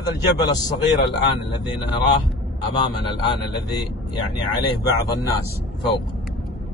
هذا الجبل الصغير الآن الذي نراه أمامنا الآن الذي يعني عليه بعض الناس فوق.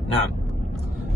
نعم.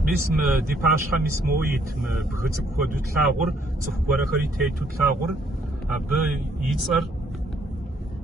باسم ديباشخا ميسمويت بغتك خدو تلاغور تفكورة خري تيتو تلاغر يتصر.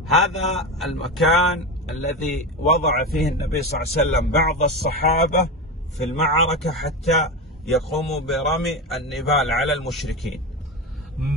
هذا المكان الذي وضع فيه النبي صلى الله عليه وسلم بعض الصحابة في المعركة حتى يقوموا برمي النبال على المشركين.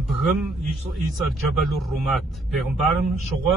бгым и цӏ- и цӏэр джабалур румат пегъымбарым щыгъуэ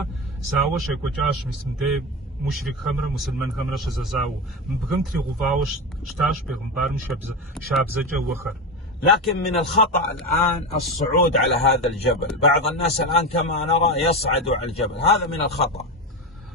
зауэ щекӏуэкӏащ мис мыдей мушрикхэмрэ мусульманхэмрэ щызэзауэ м бгым тригъэувауэ щ- щытащ пегъымбарым шабзэ- шабзэкӏэ уэхэр لكن من الخطأ الآن الصعود على هذا الجبل بعض الناس الآن كما نرى يصعدوا على الجبل هذا من الخطأ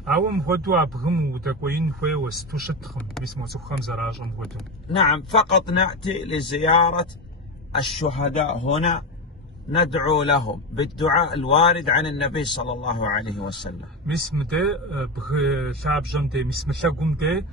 ауэ мыхуэдэу а бгым удэкӏуеин хуейуэ сыту щыткъым мис мо цӏыхухэм зэращӏэм хуэдэу نعم فقط نأتي لزيارة الشهداء هنا ندعو لهم بالدعاء الوارد عن النبي صلى الله عليه وسلم. مسمته بخلابجمته مسملغمته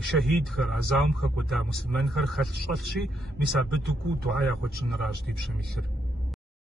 شهيد خر عزام خر قدام مسلمان خر خلشلشي مسابتكو دعاء خدشن راجدي بشميلر